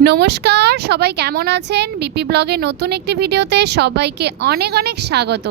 নমস্কার, সবাই কেমন আছেন? বিপি ব্লগের নতুন একটি ভিডিওতে সবাইকে অনেক অনেক স্বাগত।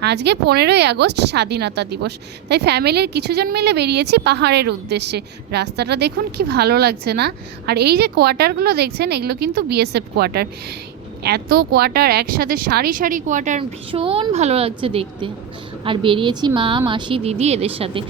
আজকে পনেরোই আগস্ট, স্বাধীনতা দিবস। তাই ফ্যামিলির কিছুজন মিলে বেরিয়েছি পাহাড়ের উদ্দেশ্যে। রাস্তাটা দেখুন কি ভালো লাগছে না? আর এই যে কোয়ার্টারগুলো দেখছেন, এগুলো কিন্তু বিএসএফ কোয়ার্টার। এত কোয়ার্টার, একসাথে সারি সারি কোয়ার্টার, ভীষণ ভালো লাগছে দেখতে। আর বেরিয়েছি মা, মাসি, দিদি এদের সাথে।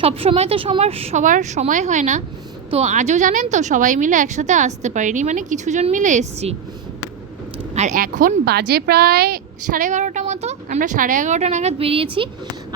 সব সময় তো সবার সবার সময় হয় না। তো আজও জানেন তো, সবাই মিলে একসাথে আসতে পারিনি মানে কিছুজন মিলে এসছি। আর এখন বাজে প্রায় সাড়ে বারোটা মতো, আমরা সাড়ে এগারোটা নাগাদ বেরিয়েছি।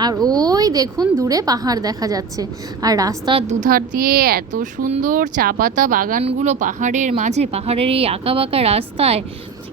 আর ওই দেখুন দূরে পাহাড় দেখা যাচ্ছে। আর রাস্তার দুধার দিয়ে এত সুন্দর চা পাতা বাগানগুলো পাহাড়ের মাঝে, পাহাড়ের এই আঁকা বাঁকা রাস্তায়,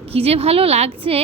কী যে ভালো লাগছে।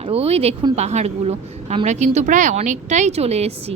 আর ওই দেখুন পাহাড়গুলো, আমরা কিন্তু প্রায় অনেকটাই চলে এসেছি।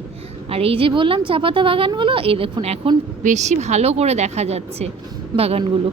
আর এই যে বললাম চা পাতা বাগানগুলো, এই দেখুন, এখন বেশি ভালো করে দেখা যাচ্ছে বাগানগুলো।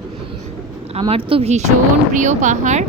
আমার তো ভীষণ প্রিয় পাহাড়।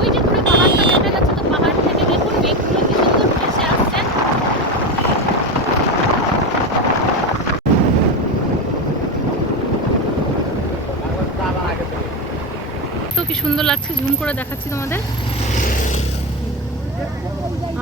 ওই যে পুরো পাহাড়টা দেখা যাচ্ছে, তো পাহাড় থেকে দেখুন, মেঘগুলো কি সুন্দর ভেসে আসছে। তো কি সুন্দর লাগছে ঝুম করে দেখাচ্ছি তোমাদের।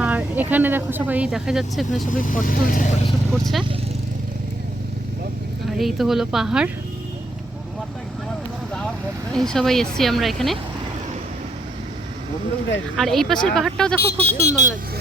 আর এখানে দেখো সবাই দেখা যাচ্ছে এখানে সবাই ফটো তুলছে ফটোশ্যুট করছে। আর এই তো হলো পাহাড়। এই সবাই এসছি আমরা এখানে। আর এই পাশের পাহাড়টাও দেখো খুব সুন্দর লাগছে।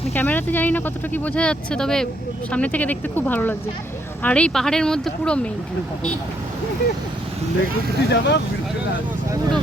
আমি ক্যামেরাতে জানি না কতটা কি বোঝা যাচ্ছে তবে সামনে থেকে দেখতে খুব ভালো লাগছে। আর এই পাহাড়ের মধ্যে পুরো মেঘ। পুরো।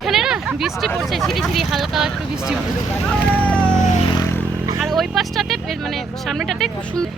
এখানে না বৃষ্টি পড়ছে ঝিরি ঝিরি হালকা একটু বৃষ্টি পড়ছে। আর ওই পাশটাতে মানে সামনেটাতে খুব সুন্দর।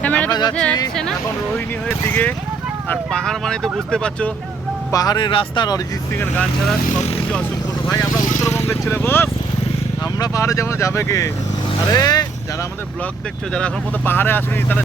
ক্যামেরাতে বোঝা যাচ্ছে না। এখন রোহিণী হয়ে দিকে। আর পাহাড় মানে তো বুঝতে পারছ পাহাড়ের রাস্তা অরিজিৎ সিং এর গান ছাড়া সব কিছু অসম্পূর্ণ। ভাই আমরা উত্তরবঙ্গের ছেলে বস। আমরা পাহাড়ে যেমন যাবে কে? আরে যারা আমাদের ব্লগ দেখছ যারা এখন পর্যন্ত পাহাড়ে আসেনি তারা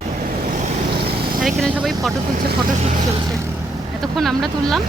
আর এখানে সবাই ফটো তুলছে ফটো শুট চলছে। এতক্ষণ আমরা তুললাম।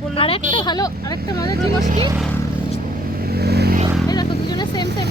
আরেকটা ভালো আরেকটা মজার জিনিস কি? দেখো দুজনে সেম সেম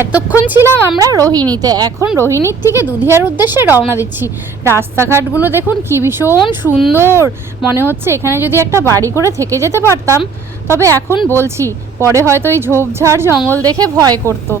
এতক্ষণ ছিলাম আমরা রোহিণীতে এখন রোহিণীর থেকে দুধিয়ার উদ্দেশ্যে রওনা দিচ্ছি। রাস্তাঘাটগুলো দেখুন কি ভীষণ সুন্দর। মনে হচ্ছে এখানে যদি একটা বাড়ি করে থেকে যেতে পারতাম। তবে এখন বলছি পরে হয়তো এই ঝোপঝাড় জঙ্গল দেখে ভয় করতো।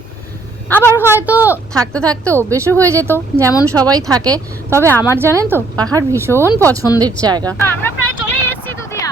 আবার হয়তো থাকতে থাকতে অভ্যেসও হয়ে যেত, যেমন সবাই থাকে। তবে আমার জানেন তো, পাহাড় ভীষণ পছন্দের জায়গা। আমরা প্রায় চলে এসেছি দুধিয়া।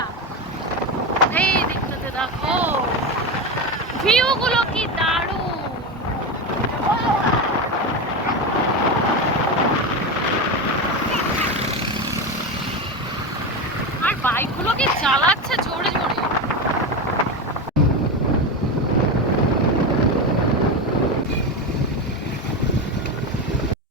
এই দেখতে দেখো। ভিউগুলো কি দারুণ। আর বাইকগুলো চালাচ্ছে?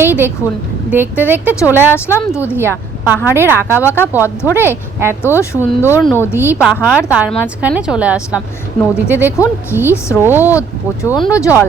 এই দেখুন দেখতে দেখতে চলে আসলাম দুধিয়া। পাহাড়ের আঁকা বাঁকা পথ ধরে এত সুন্দর নদী পাহাড় তার মাঝখানে চলে আসলাম। নদীতে দেখুন কি স্রোত প্রচণ্ড জল।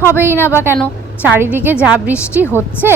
হবেই না বা কেন? চারিদিকে যা বৃষ্টি হচ্ছে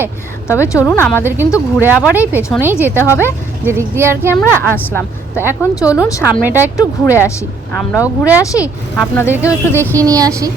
তবে চলুন আমাদের কিন্তু ঘুরে আবার এই পেছনেই যেতে হবে যেদিক দিয়ে আর কি আমরা আসলাম। তো এখন চলুন সামনেটা একটু ঘুরে আসি। আমরাও ঘুরে আসি আপনাদেরকেও একটু দেখিয়ে নিয়ে আসি।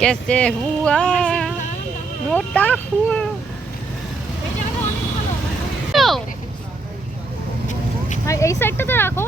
কেসে হুয়া। এই সাইডটাতে রাখো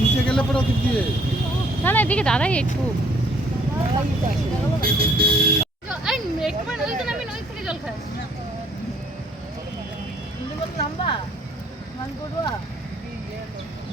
নিচে গেলে পরে ওদিক দিয়ে। না না এদিকে দাঁড়াই একটু। এই, একবার নদীতে নামি নদী থেকে জল খাস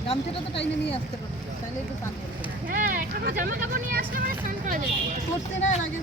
গামছাটা তো টাইমে নিয়ে আসতে পারছি তাহলে একটু স্নান করতে হ্যাঁ একটা করে জামা কাপড় নিয়ে আসলে মানে স্নান করা যাবে করতে না আগে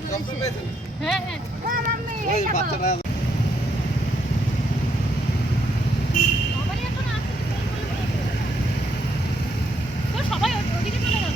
হ্যাঁ হ্যাঁ। হ্যাঁ সবাই এখন আসছে, ও, সবাই ও- ওদিকে চলে গেল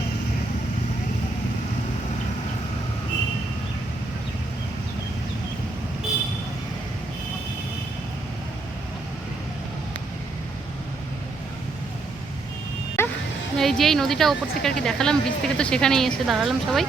এই যে এই নদীটা ওপর থেকে আর কি দেখালাম ব্রিজ থেকে তো সেখানেই এসে দাঁড়ালাম সবাই।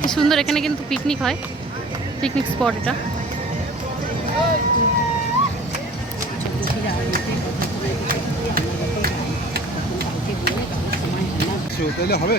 কি সুন্দর, এখানে কিন্তু পিকনিক হয় পিকনিক স্পট এটা। হবে?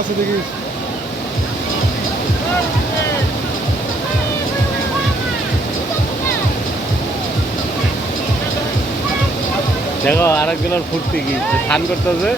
আছে দেখিস। দেখো আরেকগুলোর ফুটতে কি? স্নান করতেছে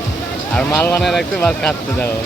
আর মাল বানায় রাখতে বাস কাটতে দেখো।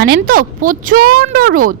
জানেন তো, প্রচণ্ড রোদ।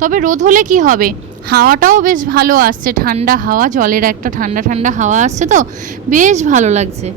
তবে রোদ হলে কি হবে? হাওয়াটাও বেশ ভালো আসছে, ঠান্ডা হাওয়া, জলের একটা ঠান্ডা ঠান্ডা হাওয়া আসছে তো, বেশ ভালো লাগছে।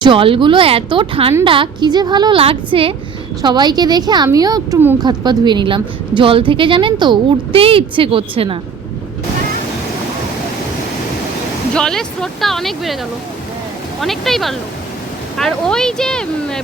জলগুলো এত ঠান্ডা, কি যে ভালো লাগছে। সবাইকে দেখে আমিও একটু মুখ হাত পা ধুয়ে নিলাম। জল থেকে জানেন তো, উঠতেই ইচ্ছে করছে না। জলের স্রোতটা অনেক বেড়ে গেল, অনেকটাই বাড়লো। আর ওই যে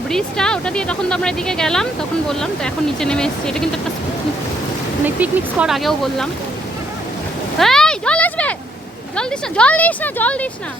ব্রিজটা, ওটা দিয়ে তখন তো আমরা এদিকে গেলাম, তখন বললাম, তো এখন নিচে নেমে এসেছি। এটা কিন্তু একটা মানে পিকনিক স্পট আগেও বললাম। এই, জল আসবে! জল দিস না, জল দিস না, জল দিস না।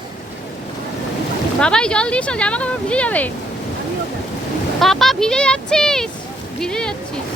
বাবাই, জল দিস না জামা কাপড় ভিজে যাবে। পাপা ভিজে যাচ্ছিস? ভিজে যাচ্ছিস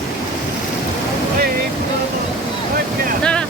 দাঁড়া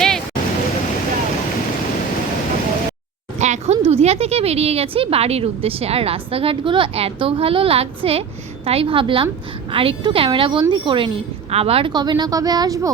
নে। এখন দুধিয়া থেকে বেরিয়ে গেছি বাড়ির উদ্দেশ্যে। আর রাস্তাঘাটগুলো এত ভালো লাগছে তাই ভাবলাম আর একটু ক্যামেরা বন্দি করে নিই। আবার কবে না কবে আসব?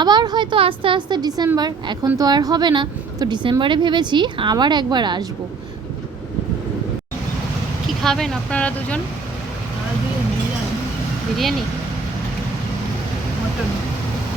আবার হয়তো আস্তে আস্তে ডিসেম্বর। এখন তো আর হবে না। তো ডিসেম্বরে ভেবেছি আবার একবার আসব। কি খাবেন আপনারা দুজন? বিরিয়ানি।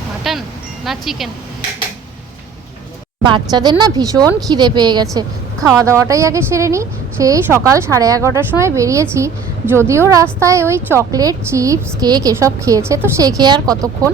মাটন। না চিকেন? বাচ্চাদের না ভীষণ খিদে পেয়ে গেছে। খাওয়া দাওয়াটাই আগে সেরে নিই। সেই সকাল সাড়ে এগারোটার সময় বেরিয়েছি। যদিও রাস্তায় ওই চকলেট, চিপস, কেক এসব খেয়েছে, তো সে খেয়ে আর কতক্ষণ?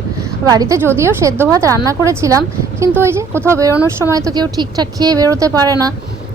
বাড়িতে যদিও সেদ্ধ ভাত রান্না করেছিলাম, কিন্তু ওই যে কোথাও বেরোনোর সময় তো কেউ ঠিকঠাক খেয়ে বেরোতে পারে না।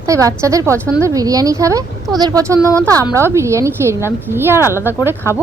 তাই বাচ্চাদের পছন্দ বিরিয়ানি খাবে, তো ওদের পছন্দ মতো আমরাও বিরিয়ানি খেয়ে নিলাম। কী আর আলাদা করে খাব?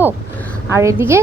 আর এদিকে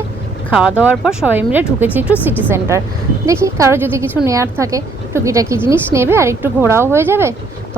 খাওয়া দাওয়ার পর সবাই মিলে ঢুকেছি একটু সিটি সেন্টার দেখি কারও যদি কিছু নেয়ার থাকে, টুকিটাকি জিনিস নেবে আর একটু ঘোরাও হয়ে যাবে।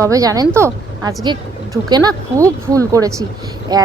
তবে জানেন তো আজকে ঢুকে না খুব ভুল করেছি।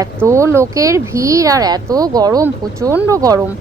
এত লোকের ভিড় আর এত গরম প্রচণ্ড গরম।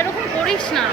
এরকম করিস না।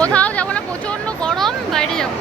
কোথাও যাব না প্রচণ্ড গরম বাইরে যাব।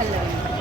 খাবি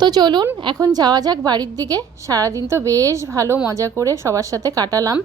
তো চলুন, এখন যাওয়া যাক বাড়ির দিকে। সারাদিন তো বেশ ভালো মজা করে সবার সাথে কাটালাম।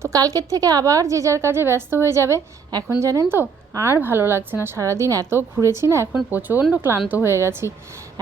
তো কালকের থেকে আবার যে যার কাজে ব্যস্ত হয়ে যাবে। এখন জানেন তো, আর ভালো লাগছে না। সারাদিন এত ঘুরেছি না, এখন প্রচণ্ড ক্লান্ত হয়ে গেছি।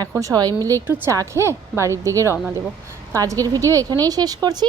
এখন সবাই মিলে একটু চা খেয়ে বাড়ির দিকে রওনা দেবো। তো আজকের ভিডিও এখানেই শেষ করছি।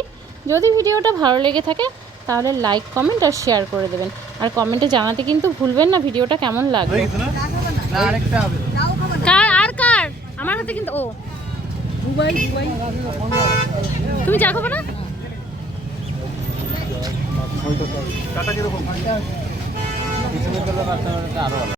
যদি ভিডিওটা ভালো লেগে থাকে তাহলে লাইক কমেন্ট আর শেয়ার করে দেবেন। আর কমেন্টে জানাতে কিন্তু ভুলবেন না ভিডিওটা কেমন না। কার আর কার? আমার হাতে কিন্তু ও। তুমি যা খাব না? কাটা কীরকম?